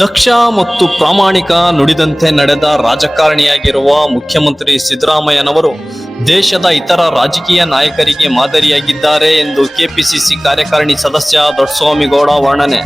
ದಕ್ಷ ಮತ್ತು ಪ್ರಾಮಾಣಿಕ ನುಡಿದಂತೆ ನಡೆದ ರಾಜಕಾರಣಿಯಾಗಿರುವ ಮುಖ್ಯಮಂತ್ರಿ ಸಿದ್ದರಾಮಯ್ಯನವರು ದೇಶದ ಇತರ ರಾಜಕೀಯ ನಾಯಕರಿಗೆ ಮಾದರಿಯಾಗಿದ್ದಾರೆ ಎಂದು ಕೆಪಿಸಿಸಿ ಕಾರ್ಯಕಾರಿಣಿ ಸದಸ್ಯ ದೊಡ್ಡಸ್ವಾಮಿಗೌಡ ವರ್ಣನೆ.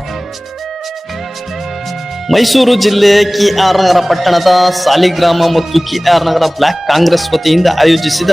ಮೈಸೂರು ಜಿಲ್ಲೆ ಕೆಆರ್ ನಗರ ಪಟ್ಟಣದ ಸಾಲಿಗ್ರಾಮ ಮತ್ತು ಕೆಆರ್ ನಗರ ಬ್ಲಾಕ್ ಕಾಂಗ್ರೆಸ್ ವತಿಯಿಂದ ಆಯೋಜಿಸಿದ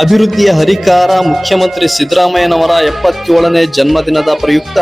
ಅಭಿವೃದ್ಧಿಯ ಹರಿಕಾರ ಮುಖ್ಯಮಂತ್ರಿ ಸಿದ್ದರಾಮಯ್ಯನವರ ಎಪ್ಪತ್ತೇಳನೇ ಜನ್ಮದಿನದ ಪ್ರಯುಕ್ತ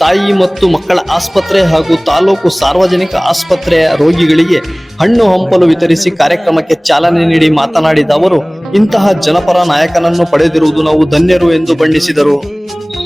ತಾಯಿ ಮತ್ತು ಮಕ್ಕಳ ಆಸ್ಪತ್ರೆ ಹಾಗೂ ತಾಲೂಕು ಸಾರ್ವಜನಿಕ ಆಸ್ಪತ್ರೆಯ ರೋಗಿಗಳಿಗೆ ಹಣ್ಣು ಹಂಪಲು ವಿತರಿಸಿ ಕಾರ್ಯಕ್ರಮಕ್ಕೆ ಚಾಲನೆ ನೀಡಿ ಮಾತನಾಡಿದ ಅವರು, ಇಂತಹ ಜನಪರ ನಾಯಕನನ್ನು ಪಡೆದಿರುವುದು ನಾವು ಧನ್ಯರು ಎಂದು ಬಣ್ಣಿಸಿದರು.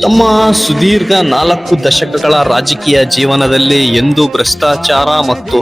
ತಮ್ಮ ಸುದೀರ್ಘ ನಾಲ್ಕು ದಶಕಗಳ ರಾಜಕೀಯ ಜೀವನದಲ್ಲಿ ಎಂದು ಭ್ರಷ್ಟಾಚಾರ ಮತ್ತು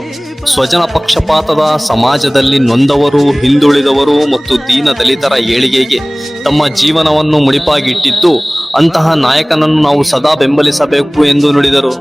ಸ್ವಜನ ಪಕ್ಷಪಾತದ ಸಮಾಜದಲ್ಲಿ ನೊಂದವರು, ಹಿಂದುಳಿದವರು ಮತ್ತು ದೀನ ದಲಿತರ ಏಳಿಗೆಗೆ ತಮ್ಮ ಜೀವನವನ್ನು ಮುಡಿಪಾಗಿಟ್ಟಿದ್ದು ಅಂತಹ ನಾಯಕನನ್ನು ನಾವು ಸದಾ ಬೆಂಬಲಿಸಬೇಕು ಎಂದು ನುಡಿದರು.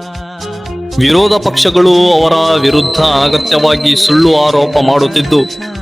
ವಿರೋಧ ಪಕ್ಷಗಳು ಅವರ ವಿರುದ್ಧ ಅಗತ್ಯವಾಗಿ ಸುಳ್ಳು ಆರೋಪ ಮಾಡುತ್ತಿದ್ದು,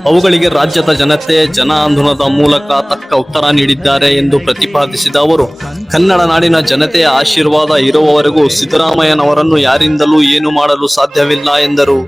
ಅವುಗಳಿಗೆ ರಾಜ್ಯದ ಜನತೆ ಜನ ಆಂದೋಲನದ ಮೂಲಕ ತಕ್ಕ ಉತ್ತರ ನೀಡಿದ್ದಾರೆ ಎಂದು ಪ್ರತಿಪಾದಿಸಿದ ಅವರು, ಕನ್ನಡ ನಾಡಿನ ಜನತೆಯ ಆಶೀರ್ವಾದ ಇರುವವರೆಗೂ ಸಿದ್ದರಾಮಯ್ಯನವರನ್ನು ಯಾರಿಂದಲೂ ಏನು ಮಾಡಲು ಸಾಧ್ಯವಿಲ್ಲ ಎಂದರು.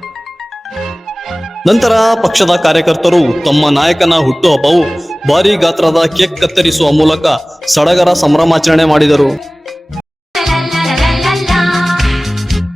ನಂತರ ಪಕ್ಷದ ಕಾರ್ಯಕರ್ತರು ತಮ್ಮ ನಾಯಕನ ಹುಟ್ಟುಹಬ್ಬವು ಭಾರೀ ಗಾತ್ರದ ಕೇಕ್ ಕತ್ತರಿಸುವ ಮೂಲಕ ಸಡಗರ ಸಂಭ್ರಮಾಚರಣೆ ಮಾಡಿದರು.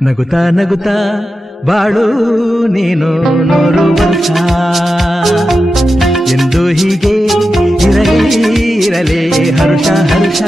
ನಗುತಾ ನಗುತಾ ಬಾಳು ನೀನು ನೂರು ವರ್ಷ ಎಂದು ಹೀಗೆ ಇರಲಿ ಇರಲಿ, ಹರ್ಷ, ಹರುಷ.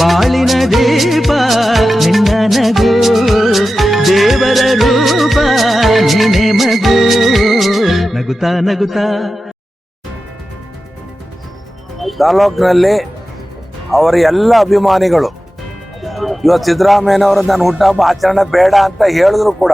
ಬಾಳಿನ ದೀಪ ನಿನ್ನ ನಗು, ದೇವರ ರೂಪ ನೀನೆ ಮಗು. ನಗುತ್ತಾ ನಗುತ್ತಾ ತಾಲೂಕಿನಲ್ಲಿ ಅವರ ಎಲ್ಲ ಅಭಿಮಾನಿಗಳು. ಇವತ್ತು ಸಿದ್ದರಾಮಯ್ಯನವರು ನನ್ನ ಹುಟ್ಟಹಬ್ಬ ಆಚರಣೆ ಬೇಡ ಅಂತ ಹೇಳಿದ್ರು ಕೂಡ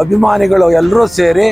ಅಭಿಮಾನಿಗಳು ಎಲ್ಲರೂ ಸೇರಿ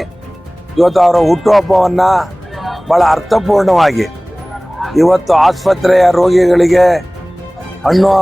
ಇವತ್ತು ಅವರ ಹುಟ್ಟುಹಬ್ಬವನ್ನು ಭಾಳ ಅರ್ಥಪೂರ್ಣವಾಗಿ ಇವತ್ತು ಆಸ್ಪತ್ರೆಯ ರೋಗಿಗಳಿಗೆ ಹಣ್ಣು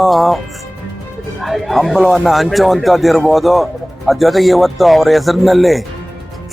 ಹಂಪಲವನ್ನು ಹಂಚುವಂಥದ್ದು ಇರ್ಬೋದು. ಅದ್ರ ಜೊತೆಗೆ ಇವತ್ತು ಅವರ ಹೆಸರಿನಲ್ಲಿ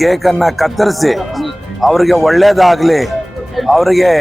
ಕೇಕನ್ನು ಕತ್ತರಿಸಿ ಅವರಿಗೆ ಒಳ್ಳೆಯದಾಗಲಿ ಅವರಿಗೆ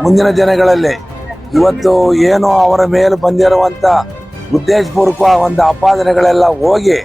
ಮುಂದಿನ ದಿನಗಳಲ್ಲಿ ಇವತ್ತು ಏನು ಅವರ ಮೇಲೆ ಬಂದಿರುವಂಥ ಉದ್ದೇಶಪೂರ್ವಕ ಒಂದು ಅಪಾದನೆಗಳೆಲ್ಲ ಹೋಗಿ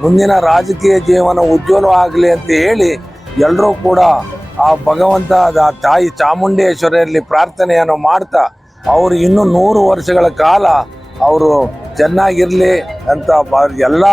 ಮುಂದಿನ ರಾಜಕೀಯ ಜೀವನ ಉಜ್ವಲ ಆಗಲಿ ಅಂತ ಹೇಳಿ ಎಲ್ಲರೂ ಕೂಡ ಆ ಭಗವಂತ ಆ ತಾಯಿ ಚಾಮುಂಡೇಶ್ವರಿಯಲ್ಲಿ ಪ್ರಾರ್ಥನೆಯನ್ನು ಮಾಡ್ತಾ ಅವರು ಇನ್ನೂ ನೂರು ವರ್ಷಗಳ ಕಾಲ ಅವರು ಚೆನ್ನಾಗಿರಲಿ ಅಂತ ಎಲ್ಲ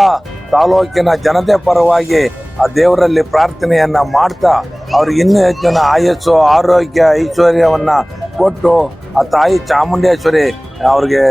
ತಾಲೂಕಿನ ಜನತೆ ಪರವಾಗಿ ಆ ದೇವರಲ್ಲಿ ಪ್ರಾರ್ಥನೆಯನ್ನ ಮಾಡ್ತಾ ಅವ್ರಿಗೆ ಇನ್ನೂ ಹೆಚ್ಚಿನ ಆಯಸ್ಸು, ಆರೋಗ್ಯ, ಐಶ್ವರ್ಯವನ್ನ ಕೊಟ್ಟು ಆ ತಾಯಿ ಚಾಮುಂಡೇಶ್ವರಿ ಅವ್ರಿಗೆ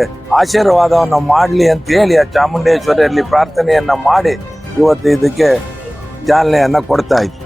ಆಶೀರ್ವಾದವನ್ನು ಮಾಡಲಿ ಅಂತ ಹೇಳಿ ಆ ಚಾಮುಂಡೇಶ್ವರಿಯಲ್ಲಿ ಪ್ರಾರ್ಥನೆಯನ್ನ ಮಾಡಿ ಇವತ್ತು ಇದಕ್ಕೆ ಚಾಲನೆಯನ್ನ ಕೊಡ್ತಾ ಇದ್ವಿ.